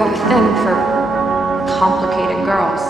have a thing for complicated girls.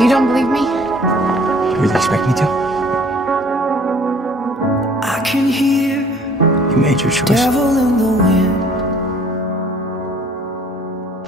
You don't believe me? You really expect me to? I can hear You made your choice. devil in the wind.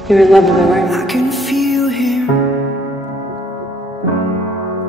You're in love with her, right? I can feel him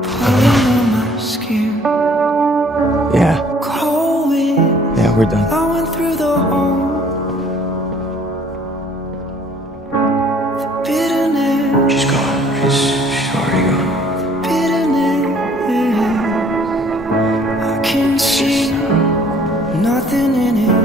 pulling on my skin. Yeah, Cold yeah, we're done. blowing through the home.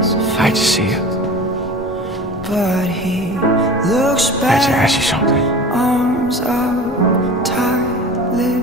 I had to see you. But he looks back. I had to ask you something. arms out tightly.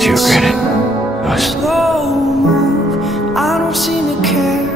Do you regret it? a Us? Slow move, I don't seem to care,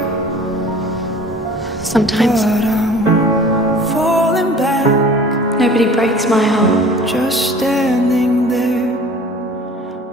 Sometimes but I'm falling back, nobody breaks my heart. just standing there,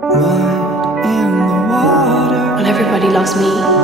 mud in the water, When everybody loves me.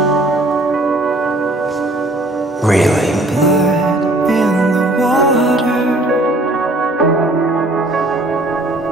Really? blood in the water.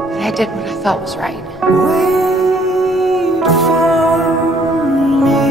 But I did what I thought was right. Wait for me.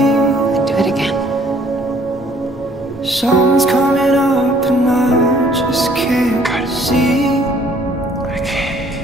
I'd do it again. Something's coming up and I just can't God. see. I can't.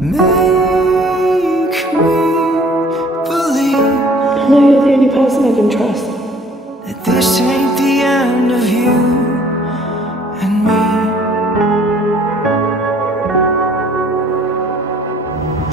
Make me believe I know you're the only person I can trust.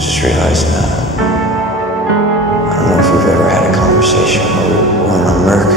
Just realized now. I don't know if we've ever had a conversation where we weren't on Merc.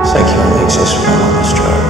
It's like you only exist when I'm on this drug.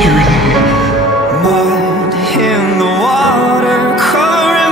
You really Mud in the water, covering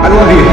I love you.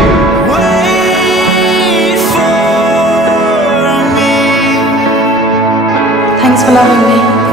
Wait for me. Thanks for loving me.